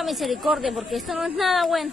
tenga misericordia, porque esto no es nada bueno.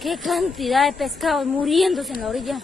Qué cantidad de pescados muriéndose en la orilla.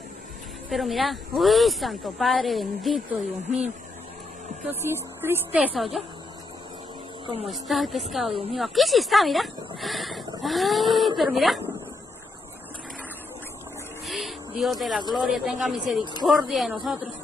Pero mira, uy, Santo Padre bendito, Dios mío. Esto sí es tristeza, ¿oye? ¿Cómo está el pescado, Dios mío? Aquí sí está, mira. Ay, pero mira. Dios de la gloria tenga misericordia de nosotros.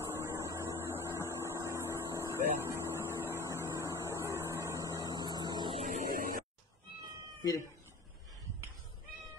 Mire.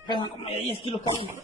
Vean como hay 10 kilos cada.